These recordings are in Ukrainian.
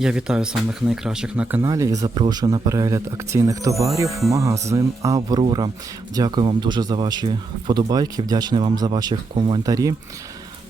Я вітаю самих найкращих на каналі і запрошую на перегляд акційних товарів магазин Аврора. Дякую вам дуже за ваші вподобайки, вдячний вам за ваші коментарі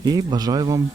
і бажаю вам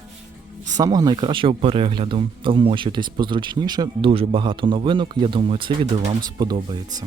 самого найкращого перегляду. Вмощуйтесь позручніше, дуже багато новинок. Я думаю, це відео вам сподобається.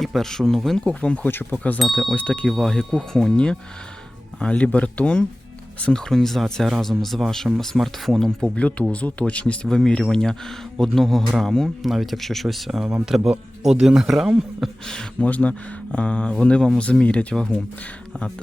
І першу новинку вам хочу показати ось такі ваги кухонні. Лібертон. Синхронізація разом з вашим смартфоном по блютузу, точність вимірювання 1 граму. Навіть якщо щось вам треба 1 грам, можна, вони вам змірять вагу.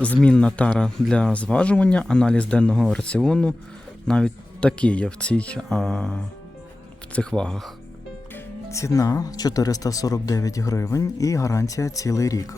Змінна тара для зважування, аналіз денного раціону. Навіть такий є в, цій, в цих вагах. Ціна 449 гривень і гарантія цілий рік.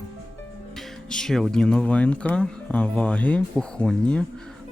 Ще одні новинка, ваги кухонні.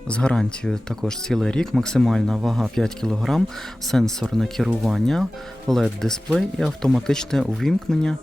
З гарантією також цілий рік, максимальна вага 5 кг, сенсорне керування, LED-дисплей і автоматичне увімкнення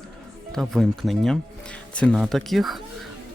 та вимкнення. Ціна таких.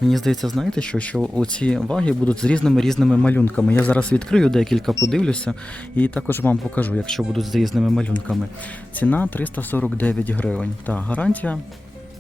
Мені здається, знаєте, що, що ці ваги будуть з різними різними малюнками. Я зараз відкрию декілька, подивлюся і також вам покажу, якщо будуть з різними малюнками. Ціна 349 гривень. Та гарантія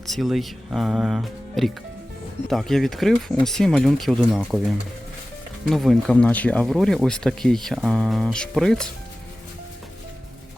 цілий е, рік. Так, я відкрив усі малюнки одинакові. Новинка в нашій Аврорі ось такий а, шприц.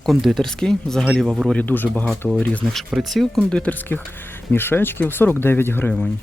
Кондитерський. Взагалі в Аврорі дуже багато різних шприців кондитерських, мішечків 49 гривень.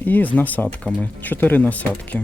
І з насадками. 4 насадки.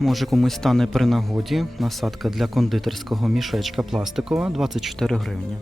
Може комусь стане при нагоді. Насадка для кондитерського мішечка пластикова 24 гривні.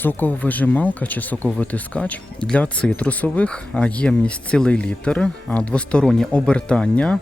Соковижималка чи соковитискач для цитрусових, ємність цілий літр, двостороннє обертання,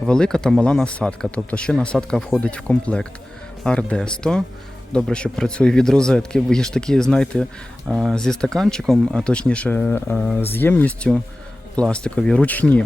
велика та мала насадка. Тобто ще насадка входить в комплект. Ардесто. Добре, що працює від розетки, бо є ж такі, знаєте, зі стаканчиком, а точніше з ємністю пластикові, ручні.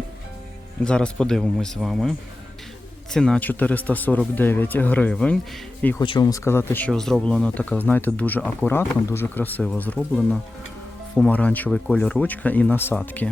Зараз подивимось з вами. Ціна 449 гривень. І хочу вам сказати, що зроблено така, знаєте, дуже акуратно, дуже красиво зроблено. Помаранчевий кольор ручка і насадки.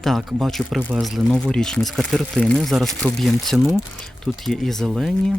Так, бачу, привезли новорічні скатертини. Зараз проб'ємо ціну. Тут є і зелені,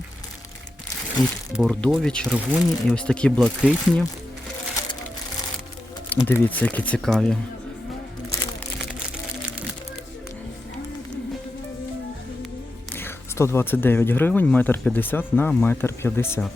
і бордові, червоні, і ось такі блакитні. Дивіться, які цікаві. – 129 гривень, метр 50 на метр 50.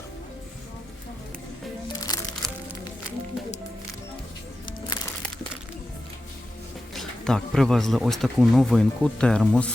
Так, привезли ось таку новинку, термос.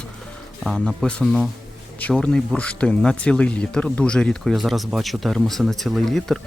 А, написано чорний бурштин на цілий літр. Дуже рідко я зараз бачу термоси на цілий літр.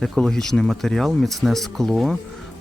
Екологічний матеріал, міцне скло,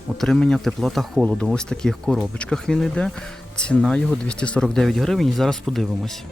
утримання тепла та холоду. Ось в таких коробочках він йде. Ціна його 249 гривень. Зараз подивимось.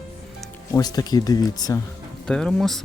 Ось такий, дивіться, термос.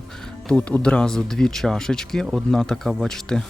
Тут одразу дві чашечки. Одна така, бачите,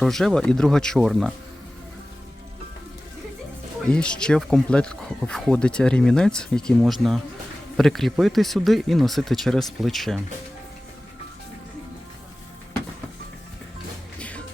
рожева і друга чорна. І ще в комплект входить ремінець, який можна прикріпити сюди і носити через плече.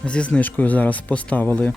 Зі знижкою зараз поставили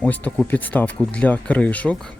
ось таку підставку для кришок.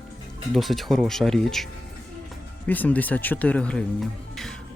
Досить хороша річ. 84 гривні.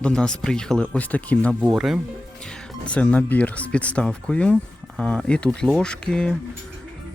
До нас приїхали ось такі набори. Це набір з підставкою. А, і тут ложки,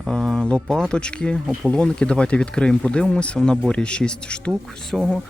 а, лопаточки, ополонки. Давайте відкриємо, подивимося. В наборі 6 штук всього.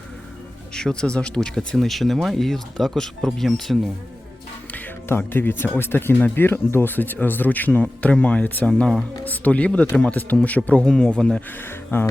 Що це за штучка? Ціни ще немає, і також проб'ємо ціну. Так, дивіться, ось такий набір досить е, зручно тримається на столі, буде триматись, тому що прогумоване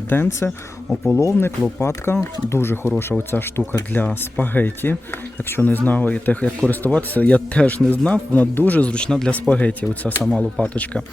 денце, ополовник, лопатка. Дуже хороша оця штука для спагеті. Якщо не знали, як користуватися, я теж не знав. Вона дуже зручна для спагеті, оця сама лопаточка.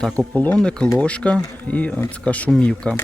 Так, ополовник, ложка і е, така шумівка.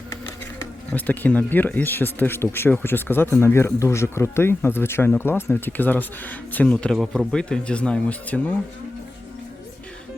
Ось такий набір із 6 штук. Що я хочу сказати, набір дуже крутий, надзвичайно класний. Тільки зараз ціну треба пробити, дізнаємось ціну.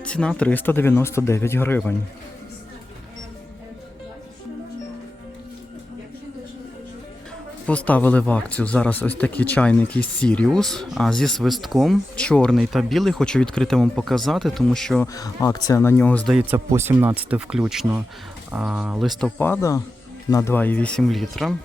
Ціна 399 гривень. Поставили в акцію зараз ось такі чайники Sirius, а зі свистком чорний та білий. Хочу відкрити вам показати, тому що акція на нього здається по 17 включно а, листопада на 2,8 літра.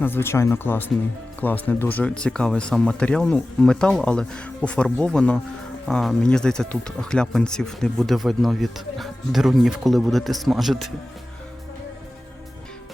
Надзвичайно класний, класний, дуже цікавий сам матеріал. Ну, метал, але пофарбовано. А, Мені здається, тут хляпанців не буде видно від дерунів, коли будете смажити.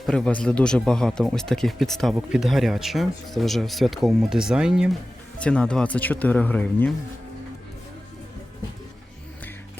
Привезли дуже багато ось таких підставок під гаряче. Це вже в святковому дизайні. Ціна 24 гривні.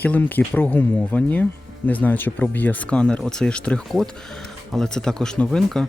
Килимки прогумовані. Не знаю, чи проб'є сканер оцей штрих-код, але це також новинка.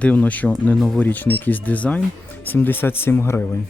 Дивно, що не новорічний якийсь дизайн. 77 гривень.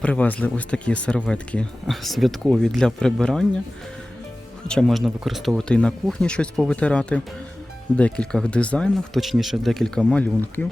Привезли ось такі серветки святкові для прибирання. Хоча можна використовувати і на кухні щось повитирати. В декілька дизайнах, точніше декілька малюнків.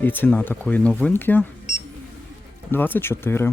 І ціна такої новинки 24.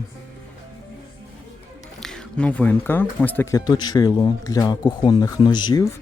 Новинка. Ось таке точило для кухонних ножів.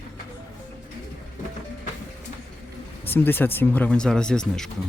77 гривень зараз зі знижкою.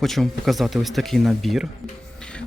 Хочу вам показати ось такий набір.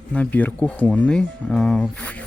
Набір кухонний.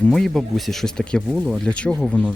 В моїй бабусі щось таке було. А для чого воно?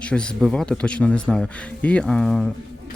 Щось збивати, точно не знаю. І а,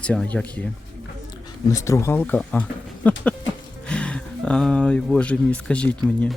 ця, як її? Не стругалка, а. Ай, боже мій, скажіть мені.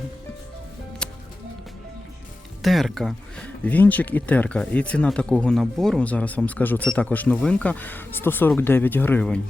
Терка. Вінчик і терка. І ціна такого набору, зараз вам скажу, це також новинка 149 гривень.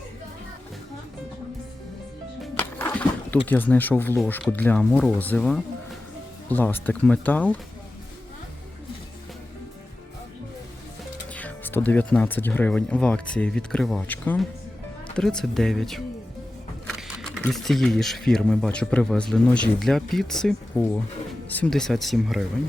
Тут я знайшов ложку для морозива, пластик метал. 119 гривень. В акції відкривачка 39. Із цієї ж фірми, бачу, привезли ножі для піци по 77 гривень.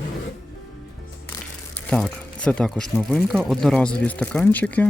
Так, це також новинка. Одноразові стаканчики.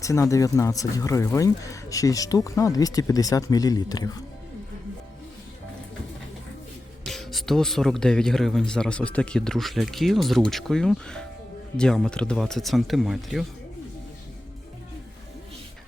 Ціна 19 гривень, 6 штук на 250 мл. 149 гривень зараз ось такі друшляки з ручкою. Діаметр 20 см.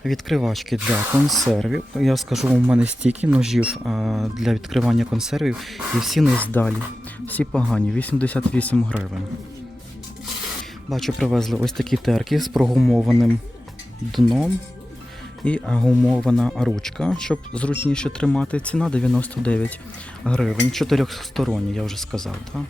Відкривачки для консервів. Я скажу, у мене стільки ножів для відкривання консервів і всі не здалі. Всі погані, 88 гривень. Бачу, привезли ось такі терки з прогумованим дном і гумована ручка, щоб зручніше тримати. Ціна 99 гривень. Чотирьохсторонні, я вже сказав. Так?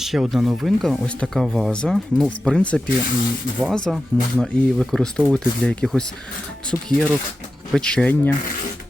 Ще одна новинка, ось така ваза. Ну, в принципі, ваза можна і використовувати для якихось цукерок, печення.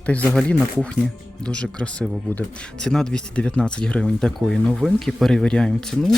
Та й взагалі на кухні дуже красиво буде. Ціна 219 гривень такої новинки. Перевіряємо ціну.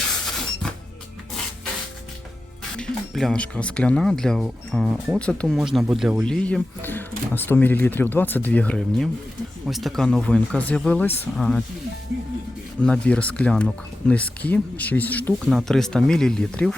Пляшка скляна для оцету можна або для олії. 100 мл 22 гривні. Ось така новинка з'явилась. Набір склянок низькі, 6 штук на 300 мл.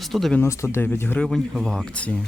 199 гривень в акції.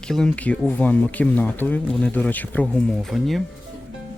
Килимки у ванну кімнату, вони, до речі, прогумовані.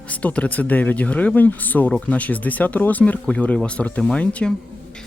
139 гривень, 40 на 60 розмір, кольори в асортименті.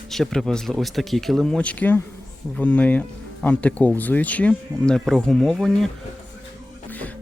Ще привезли ось такі килимочки. Вони антиковзуючі, не прогумовані.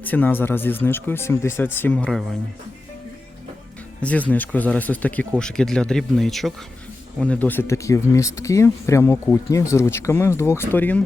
Ціна зараз зі знижкою 77 гривень. Зі знижкою зараз ось такі кошики для дрібничок. Вони досить такі вмісткі, прямокутні, з ручками з двох сторін.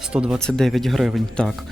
129 гривень. Так.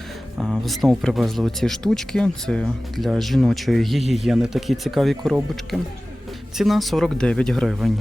Знову привезли оці штучки. Це для жіночої гігієни такі цікаві коробочки. Ціна 49 гривень.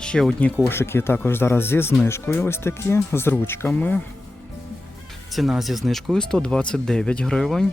Ще одні кошики також зараз зі знижкою, ось такі, з ручками. Ціна зі знижкою 129 гривень.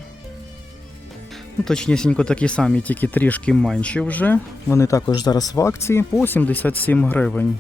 Ну, точнісінько такі самі, тільки трішки менші вже. Вони також зараз в акції по 77 гривень.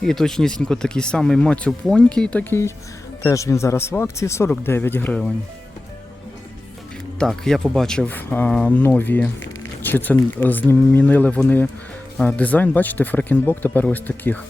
І точнісінько такий самий мацюпонький такий. Теж він зараз в акції 49 гривень. Так, я побачив а, нові, чи це змінили вони а, дизайн. Бачите, фрекінбок тепер ось таких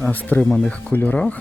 а, стриманих кольорах.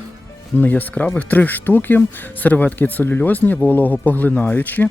Не яскравих. Три штуки, серветки целюльозні, вологопоглинаючі.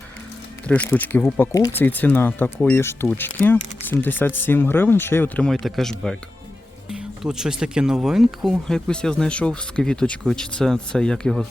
Три штучки в упаковці і ціна такої штучки 77 гривень, ще й отримаєте кешбек. Тут щось таке новинку, якусь я знайшов з квіточкою, чи це, це як його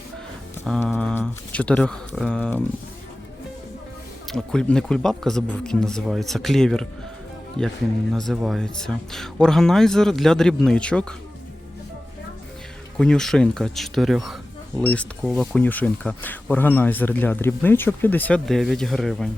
а, чотирьох. А, куль, не кульбабка, забув, він називається, клевір. Як він називається? Органайзер для дрібничок. Конюшинка, чотирьохлисткова конюшинка. Органайзер для дрібничок 59 гривень.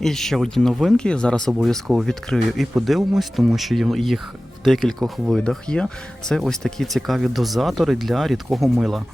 І ще одні новинки. Зараз обов'язково відкрию і подивимось, тому що їх в декількох видах є. Це ось такі цікаві дозатори для рідкого мила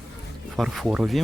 фарфорові.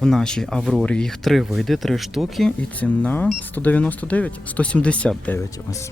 В нашій Аврорі їх три види, три штуки, і ціна 199, 179 ось.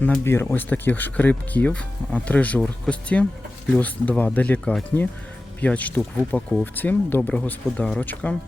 Набір ось таких шкребків, а, три жорсткості, плюс два делікатні, 5 штук в упаковці, добра господарочка.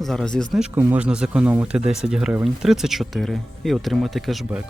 Зараз зі знижкою можна зекономити 10 гривень, 34 і отримати кешбек.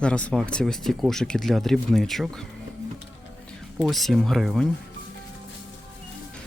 Зараз в акції ось ці кошики для дрібничок по 7 гривень.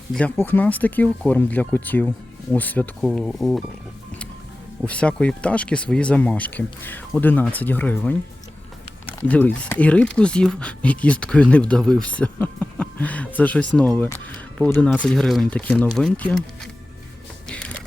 Для пухнастиків корм для котів у святку у, у всякої пташки свої замашки. 11 гривень. Дивись, і рибку з'їв, і кісткою не вдавився. Це щось нове. По 11 гривень такі новинки.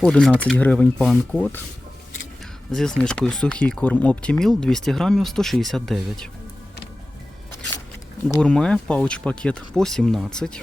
По 11 гривень пан кот. Зі знижкою сухий корм Optimil 200 грамів 169. Гурме пауч пакет по 17.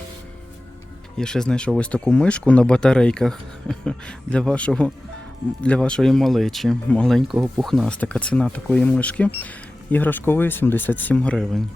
Я ще знайшов ось таку мишку на батарейках для вашого для вашої малечі, маленького пухнастика. Ціна такої мишки іграшкової 77 гривень.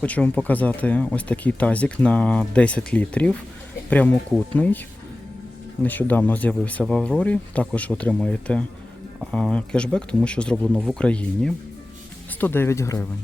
Хочу вам показати ось такий тазик на 10 літрів, прямокутний. Нещодавно з'явився в Аврорі. Також отримаєте кешбек, тому що зроблено в Україні. 109 гривень.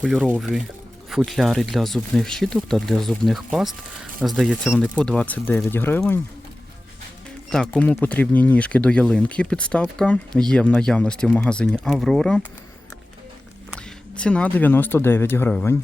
Кольорові футляри для зубних щіток та для зубних паст. Здається, вони по 29 гривень. Так, кому потрібні ніжки до ялинки, підставка. Є в наявності в магазині Аврора. Ціна 99 гривень.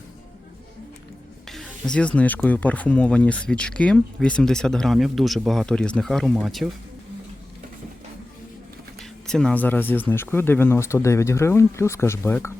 Зі знижкою парфумовані свічки 80 грамів, дуже багато різних ароматів. Ціна зараз зі знижкою 99 гривень плюс кешбек.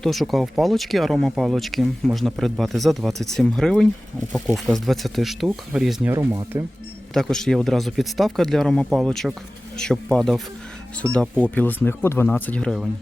Хто шукав палочки, аромапалочки, можна придбати за 27 гривень. Упаковка з 20 штук, різні аромати. Також є одразу підставка для аромапалочок, щоб падав сюди попіл з них по 12 гривень.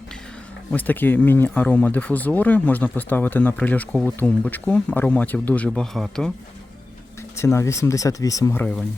Ось такі міні-аромадифузори можна поставити на приліжкову тумбочку. Ароматів дуже багато. Ціна 88 гривень.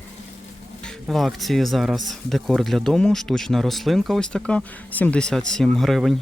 В акції зараз декор для дому, штучна рослинка ось така 77 гривень.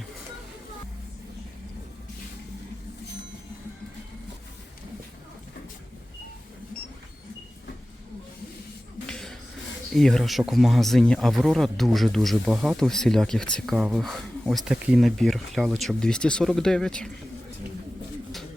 Іграшок в магазині Аврора дуже-дуже багато, всіляких цікавих. Ось такий набір лялочок 249.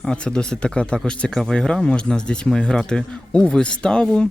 А це досить така також цікава ігра. Можна з дітьми грати у виставу.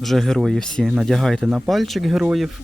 Вже герої всі надягайте на пальчик героїв.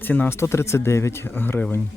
Ціна 139 гривень.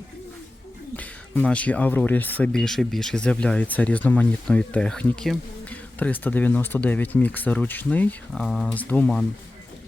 В нашій Аврорі все більше і більше з'являється різноманітної техніки. 399 міксер ручний, а з двома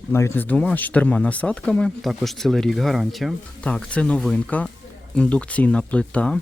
навіть не з двома, з чотирма насадками. Також цілий рік гарантія. Так, це новинка, індукційна плита,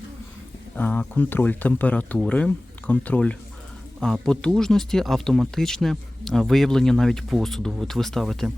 контроль температури, контроль потужності, автоматичне виявлення навіть посуду. От ви ставите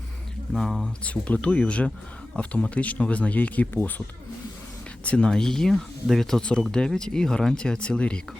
на цю плиту і вже автоматично визнає, який посуд. Ціна її 949 і гарантія цілий рік.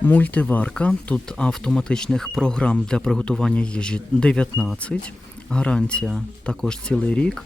Мультиварка. Тут автоматичних програм для приготування їжі 19. Гарантія також цілий рік.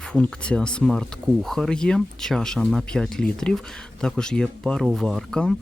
Функція Smart Кухар є, чаша на 5 літрів. Також є пароварка.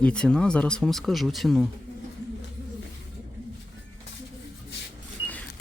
І ціна, зараз вам скажу ціну.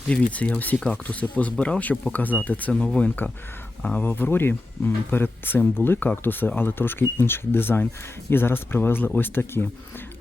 Дивіться, я всі кактуси позбирав, щоб показати, це новинка. А в Аврорі перед цим були кактуси, але трошки інший дизайн. І зараз привезли ось такі.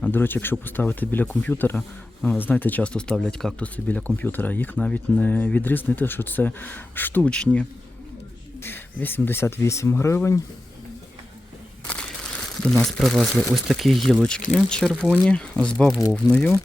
До речі, якщо поставити біля комп'ютера, знаєте, часто ставлять кактуси біля комп'ютера, їх навіть не відрізнити, що це штучні. 88 гривень. До нас привезли ось такі гілочки червоні з бавовною.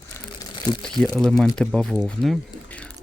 Тут є елементи бавовни.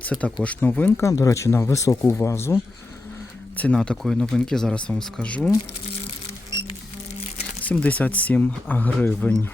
Це також новинка. До речі, на високу вазу. Ціна такої новинки зараз вам скажу. 77 гривень.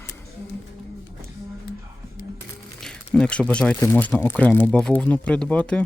Ну, якщо бажаєте, можна окремо бавовну придбати.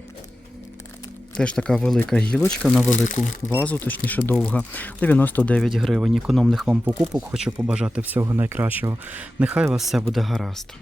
Теж така велика гілочка на велику вазу, точніше довга. 99 гривень. Економних вам покупок хочу побажати всього найкращого. Нехай у вас все буде гаразд.